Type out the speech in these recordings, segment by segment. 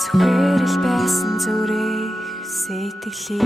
Зүгээр л байсан зүрх сэтгэлийг.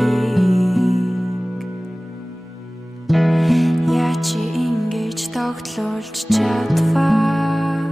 Яа чи ингэж тогтлуулж чадваа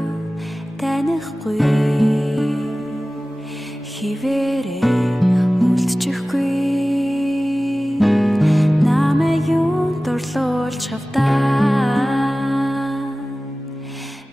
танихгүй. Хിവэрэ үлдчихгүй. Намайг юу дурлуулж хавтаа?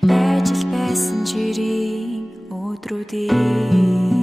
Байж л байсан чирийн өдрүүдийг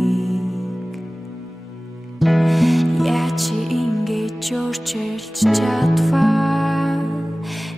чи ингэж өөрчилж чадваа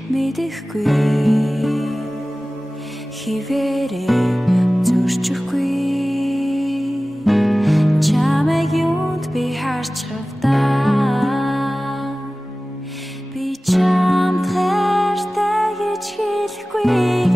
мэдэхгүй хിവэрэ зөрчихгүй. Чамайг юунд би харж хавтаа би чамд хайртай гэж хэлэхгүйгээ.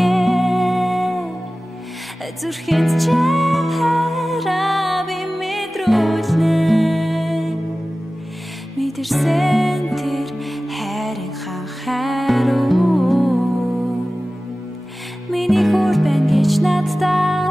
Зүрхэнд чам хараа мэдэрсэн тэр хайрын хан хайруу миний хөр бэн гэж надтай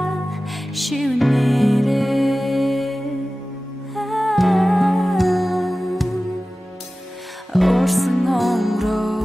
шивнэрээ. Орсон өнгөрөх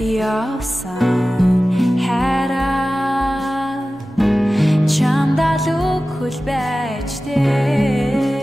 явсан хараа чамдаа лүгхүл байж дээ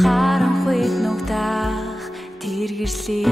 харанхуй нугдах тэргэрлийг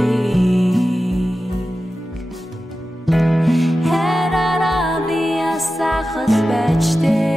хараараа би асахал байж дээ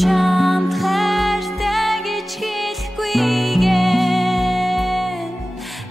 чамд хайртай гэж хэлэхгүйгээ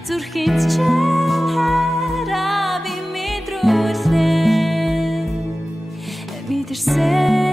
зүрхэнд чам хараа би мэдрүүлнэ мэдэрсэн